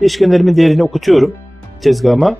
Değişkenlerimin değerini okutuyorum tezgahıma.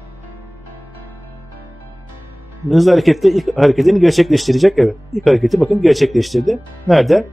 Hızlı hareketle ilk hareketini gerçekleştirecek. Evet. İlk hareketi bakın gerçekleştirdi. Nerede?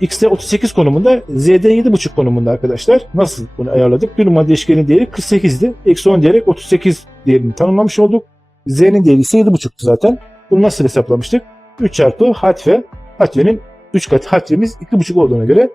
X'te 38 konumunda, Z'de 7.5 konumunda arkadaşlar. Nasıl bunu ayarladık? Bir numara değişkenin değeri 48'di. Eksi 10 diyerek 38 değerini tanımlamış olduk. Z'nin değeri ise 7.5'tu zaten. Bunu nasıl hesaplamıştık? 3 çarpı hatve. Hatvenin 3 katı hatvemiz 2.5 olduğuna göre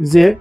Z 7.5.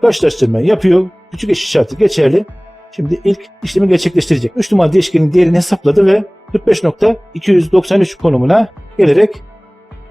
Karşılaştırmayı yapıyor. Küçük eşit şartı geçerli. Şimdi ilk işlemi gerçekleştirecek. 3 numaralı değişkenin değerini hesapladı ve 45.293 konumuna gelerek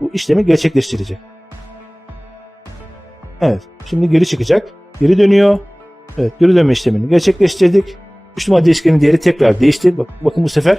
bu işlemi gerçekleştirecek. Evet. Şimdi geri çıkacak. Geri dönüyor. Evet. Geri dönme işlemini gerçekleştirdik. 3 numaralı değişkenin değeri tekrar değişti. Bak, bakın bu sefer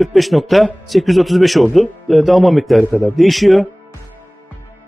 45.835 oldu. Ee, Dağılma miktarı kadar değişiyor.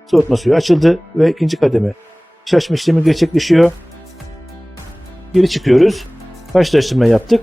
Soğutma suyu açıldı ve ikinci kademe şaşma işlemi gerçekleşiyor. Geri çıkıyoruz. Karşılaştırma yaptık.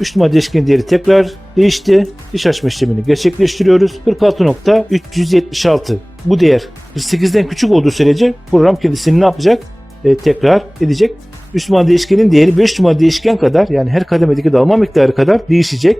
3 numara değişken değeri tekrar değişti. Dış açma işlemini gerçekleştiriyoruz. 46.376 bu değer 48'den küçük olduğu sürece program kendisini ne yapacak? E, tekrar edecek. 3 numara değişkenin değeri 5 numara değişken kadar yani her kademedeki dalma miktarı kadar değişecek.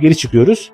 Geri çıkıyoruz.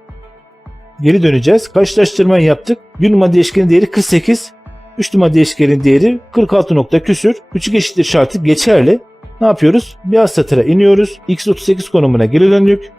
Geri döneceğiz. Karşılaştırmayı yaptık. 1 numara değişkenin değeri 48. 3 numara değişkenin değeri 46 nokta küsür. Küçük eşittir şartı geçerli. Ne yapıyoruz? Bir satıra iniyoruz. X38 konumuna geri döndük.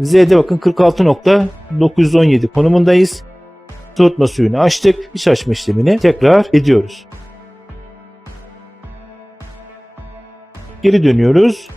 Z'de bakın 46.917 konumundayız. Soğutma suyunu açtık. İç açma işlemini tekrar ediyoruz. Geri dönüyoruz.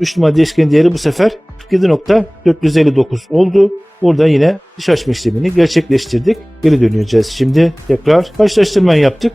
3 numara değişkenin değeri bu sefer 47.459 oldu. Burada yine dış açma işlemini gerçekleştirdik. Geri döneceğiz şimdi. Tekrar karşılaştırmayı yaptık.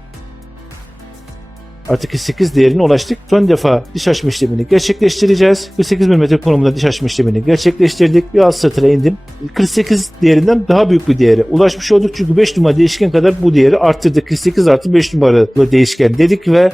Artık 8 değerine ulaştık. Son defa diş açma işlemini gerçekleştireceğiz. 48 mm konumunda diş açma işlemini gerçekleştirdik. Bir alt satıra indim. 48 değerinden daha büyük bir değere ulaşmış olduk. Çünkü 5 numara değişken kadar bu değeri arttırdık. 48 artı 5 numaralı değişken dedik ve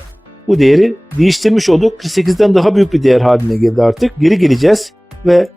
bu değeri değiştirmiş olduk. 48'den daha büyük bir değer haline geldi artık. Geri geleceğiz ve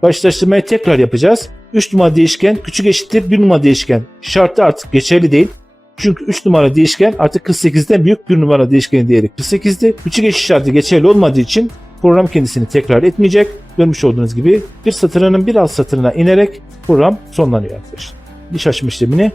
karşılaştırmayı tekrar yapacağız. 3 numara değişken küçük eşittir 1 numara değişken şartı artık geçerli değil. Çünkü 3 numara değişken artık 48'den büyük bir numara değişkenin değeri 48'di. Küçük eşit şartı geçerli olmadığı için program kendisini tekrar etmeyecek. Görmüş olduğunuz gibi bir satırının bir alt satırına inerek program sonlanıyor arkadaşlar. Diş açma işlemini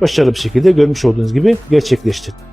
başarılı bir şekilde görmüş olduğunuz gibi gerçekleştirdi.